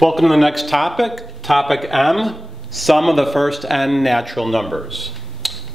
Welcome to the next topic, topic M, sum of the first n natural numbers.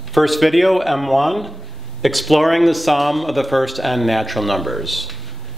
First video, M1, exploring the sum of the first n natural numbers.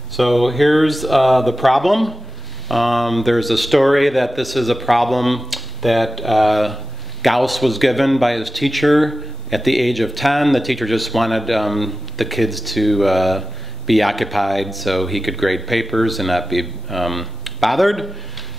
So here's uh, the problem. Um, there's a story that this is a problem that uh, Gauss was given by his teacher at the age of 10. The teacher just wanted um, the kids to uh, be occupied so he could grade papers and not be um, bothered.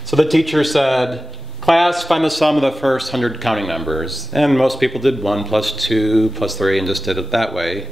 So the teacher said, class, find the sum of the first 100 counting numbers. And most people did 1 plus 2 plus 3 and just did it that way.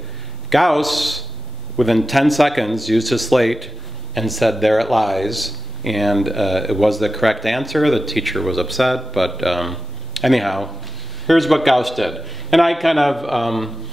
Gauss, within 10 seconds, used his slate and said, there it lies. And uh, it was the correct answer. The teacher was upset, but um, anyhow, here's what Gauss did. And I kind of um,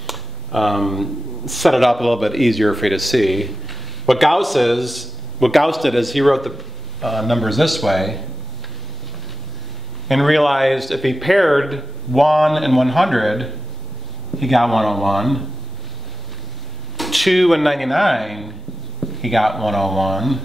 um, set it up a little bit easier for you to see. What Gauss is, what Gauss did is he wrote the uh, numbers this way and realized if he paired 1 and 100, he got 101. 2 and 99, he got 101.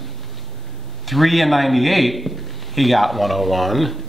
3 and 98, he got 101.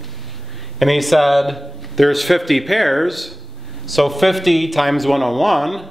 And he said, there's 50 pairs, so 50 times 101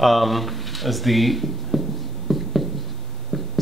um, is the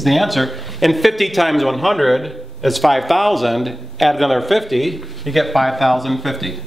is the answer. And 50 times 100 is 5,000. Add another 50, you get 5,050.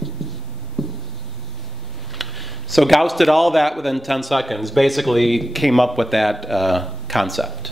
So Gauss did all that within 10 seconds, basically came up with that uh, concept.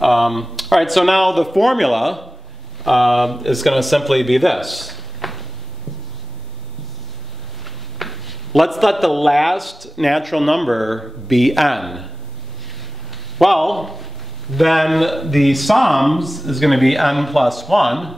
Um, all right, so now the formula uh, is going to simply be this. Let's let the last natural number be n. Well, then the sums is going to be n plus 1.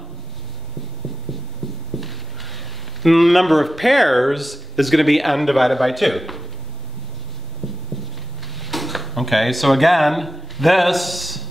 The number of pairs is going to be n divided by 2. Okay, so again, this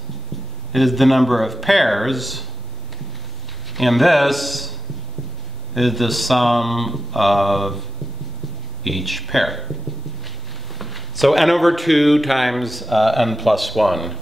is the number of pairs, and this is the sum of each pair. So n over 2 times uh, n plus 1.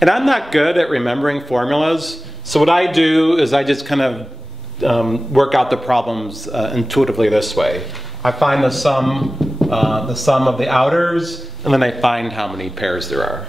And I'm not good at remembering formulas, so what I do is I just kind of um, work out the problems uh, intuitively this way. I find the sum, uh, the sum of the outers, and then I find how many pairs there are.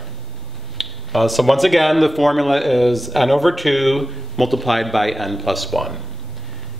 Uh, so once again, the formula is n over 2 multiplied by n plus 1.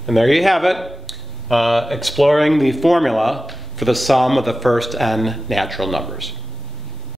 And there you have it uh, exploring the formula for the sum of the first n natural numbers.